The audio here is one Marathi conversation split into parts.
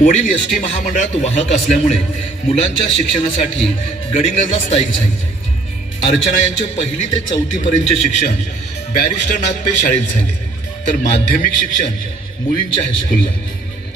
वडील एस टी महामंडळात वाहक असल्यामुळे मुलांच्या शिक्षणासाठी गडिंगजला स्थायिक झाले. अर्चना यांचे पहिली ते चौथीपर्यंतचे शिक्षण बॅरिस्टर नाथपे शाळेत झाले. तर माध्यमिक शिक्षण मुलींच्या हायस्कूलला.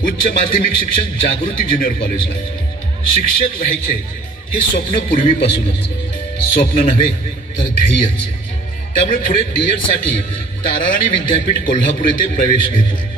उच्च माध्यमिक शिक्षण जागृती ज्युनियर कॉलेजला. शिक्षक व्हायचे हे स्वप्न पूर्वीपासूनच. स्वप्न नव्हे तर ध्येयच. त्यामुळे पुढे डी एडसाठी ताराराणी विद्यापीठ कोल्हापूर येथे प्रवेश घेतला.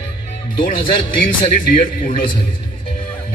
दोन हजार तीन साली डी एड पूर्ण झाले.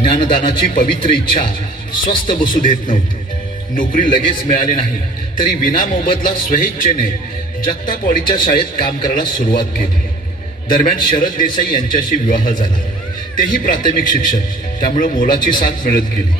ज्ञानदानाची पवित्र इच्छा स्वस्त बसू देत नव्हती. नोकरी लगेच मिळाली नाही तरी विना मोबदला स्वइच्छेने जगतापवाडीच्या शाळेत काम करायला सुरुवात केली. दरम्यान शरद देसाई यांच्याशी विवाह झाला. तेही प्राथमिक शिक्षण त्यामुळे मोलाची साथ मिळत गेली.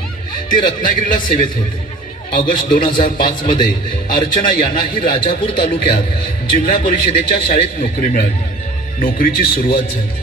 ते रत्नागिरीला सेवेत होते. ऑगस्ट दोन हजार पाच मध्ये अर्चना यांनाही राजापूर तालुक्यात जिल्हा परिषदेच्या शाळेत नोकरी मिळाली. नोकरीची सुरुवात झाली.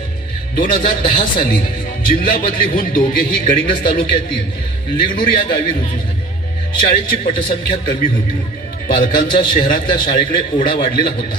दोन हजार दहा साली जिल्हा बदली होऊन दोघेही गडिंगज तालुक्यातील लिंगणूर या गावी रुजू झाले. शाळेची पटसंख्या कमी होती. पालकांचा शहरातल्या शाळेकडे ओढा वाढलेला होता.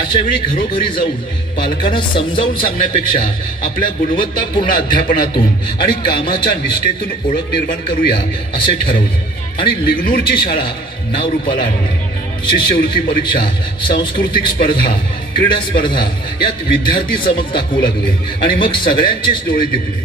अशा वेळी घरोघरी जाऊन पालकांना समजावून सांगण्यापेक्षा आपल्या गुणवत्तापूर्ण अध्यापनातून आणि कामाच्या निष्ठेतून ओळख निर्माण करूया असे ठरवलं आणि लिग्नूरची शाळा नावरूपाला आणली. शिष्यवृत्ती परीक्षा सांस्कृतिक स्पर्धा क्रीडा स्पर्धा यात विद्यार्थी चमक दाखवू लागले आणि मग सगळ्यांचेच डोळे दिपले.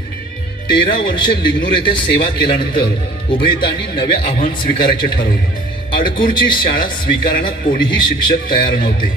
तेरा वर्ष लिंगनूर येथे सेवा केल्यानंतर उभयतांनी नवे आव्हान स्वीकारायचे ठरवले. अडकूरची शाळा स्वीकारायला कोणीही शिक्षक तयार नव्हते.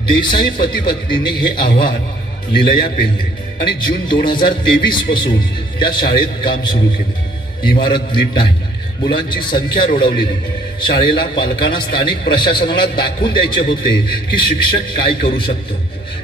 देसाई पती पत्नींनी हे आव्हान लिलया पेलले आणि जून दोन हजार तेवीसपासून त्या शाळेत काम सुरू केले. इमारत नीट नाही. मुलांची संख्या रोडवलेली. शाळेला पालकांना स्थानिक प्रशासनाला दाखवून द्यायचे होते की शिक्षक काय करू शकतो.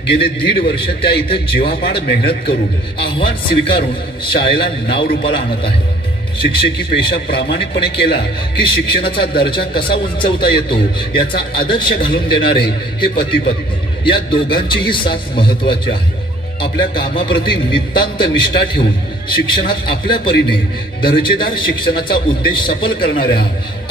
गेले दीड वर्ष त्या इथे जीवापाड मेहनत करून आव्हान स्वीकारून शाळेला नाव रूपाला आणत आहे. शिक्षकी पेशा प्रामाणिकपणे केला की शिक्षणाचा दर्जा कसा उंचवता येतो याचा आदर्श घालून देणारे हे पती पत्नी या दोघांचीही साथ महत्वाची आहे. आपल्या कामाप्रती नितांत निष्ठा ठेवून शिक्षणात आपल्या परीने दर्जेदार शिक्षणाचा उद्देश सफल करणाऱ्या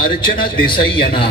अर्चना देसाई यांना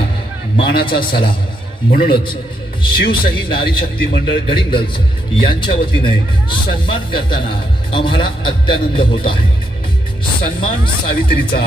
मानाचा सलाम. म्हणूनच शिवसही नारी शक्ती मंडळ गडिंगल्स यांच्या वतीने सन्मान करताना आम्हाला अत्यानंद होत आहे. सन्मान सावित्रीचा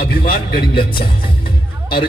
अभिमान गडिंगलचा अर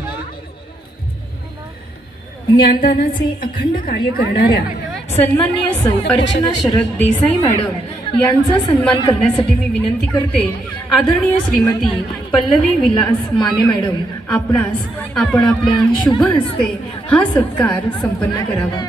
ज्ञानदानाचे अखंड कार्य करणाऱ्या सन्माननीय सौ अर्चना शरद देसाई मॅडम यांचा सन्मान करण्यासाठी मी विनंती करते. आदरणीय श्रीमती पल्लवी विलास माने मॅडम आपणास आपण आपल्या शुभ हस्ते हा सत्कार संपन्न करावा.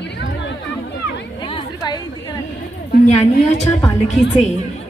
ज्ञानियाच्या पालखीचे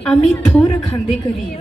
आम्ही थोर खांदेकरी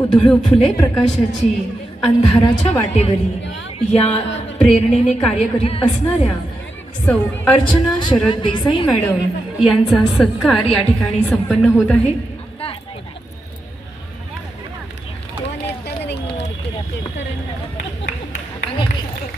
उधळू फुले प्रकाशाची अंधाराच्या वाटेवरी. या प्रेरणेने कार्य करीत असणाऱ्या सौ अर्चना शरद देसाई मॅडम यांचा सत्कार या ठिकाणी संपन्न होत आहे.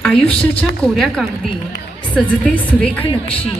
आयुष्याच्या कोऱ्या कागदी सजते सुरेख लक्षी.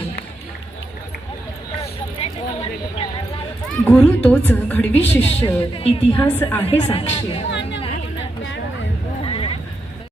गुरु तोच घडवी शिष्य इतिहास आहे साक्षी.